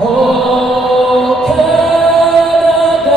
Oh, Canada,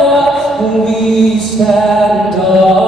we stand up.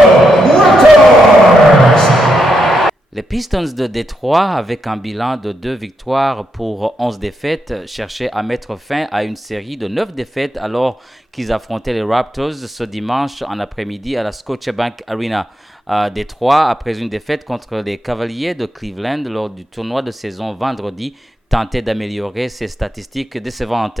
Les Pistons de Détroit, avec un bilan de 2 victoires pour 11 défaites, cherchaient à mettre fin à une série de 9 défaites alors qu'ils affrontaient les Raptors ce dimanche en après-midi à la Scotiabank Arena. À Détroit, après une défaite contre les Cavaliers de Cleveland lors du tournoi de saison vendredi, tentait d'améliorer ses statistiques décevantes.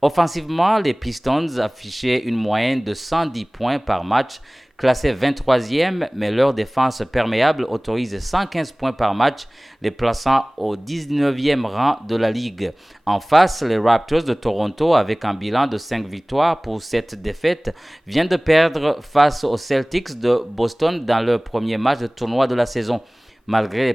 Offensivement, les Pistons affichaient une moyenne de 110 points par match, classés 23e, mais leur défense perméable autorise 115 points par match, les plaçant au 19e rang de la ligue. En face, les Raptors de Toronto, avec un bilan de 5 victoires pour cette défaite, viennent de perdre face aux Celtics de Boston dans leur premier match de tournoi de la saison. Malgré les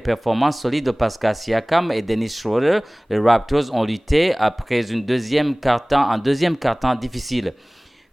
performances solides de Pascal Siakam et Dennis Schroeder, les Raptors ont lutté après une deuxième quart-temps, un deuxième quart-temps difficile.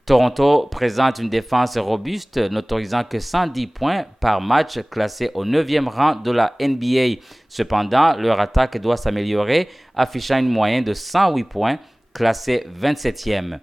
Toronto présente une défense robuste, n'autorisant que 110 points par match, classé au 9e rang de la NBA. Cependant, leur attaque doit s'améliorer, affichant une moyenne de 108 points, classé 27e.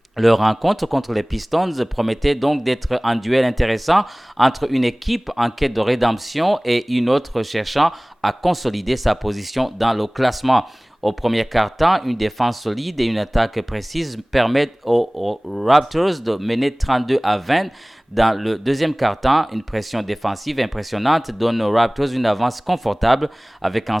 Leur rencontre contre les Pistons promettait donc d'être un duel intéressant entre une équipe en quête de rédemption et une autre cherchant à consolider sa position dans le classement. Au premier quart-temps, une défense solide et une attaque précise permettent aux, Raptors de mener 32 à 20. Dans le deuxième quart-temps, une pression défensive impressionnante donne aux Raptors une avance confortable avec un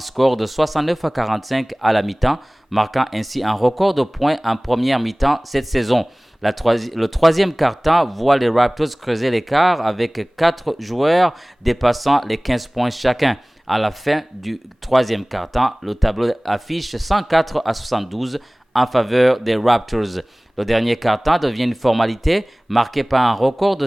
score de 69 à 45 à la mi-temps, marquant ainsi un record de points en première mi-temps cette saison. le troisième quart-temps voit les Raptors creuser l'écart avec quatre joueurs dépassant les 15 points chacun. À la fin du troisième quart-temps, le tableau affiche 104 à 72 en faveur des Raptors. Le dernier quart-temps devient une formalité marqué par un record de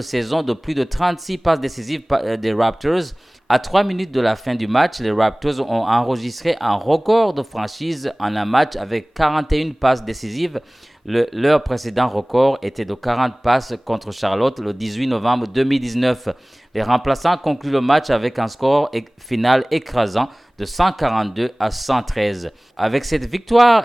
saison de plus de 36 passes décisives euh, des Raptors. À 3 minutes de la fin du match, les Raptors ont enregistré un record de franchise en un match avec 41 passes décisives. leur précédent record était de 40 passes contre Charlotte le 18 novembre 2019. Les remplaçants concluent le match avec un score final écrasant de 142 à 113. Avec cette victoire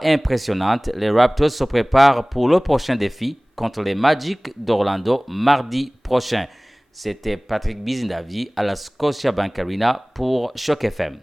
impressionnante, les Raptors se préparent pour le prochain défi contre les Magic d'Orlando mardi prochain. C'était Patrick Bizindavi à la Scotia Bank Arena pour Shock FM.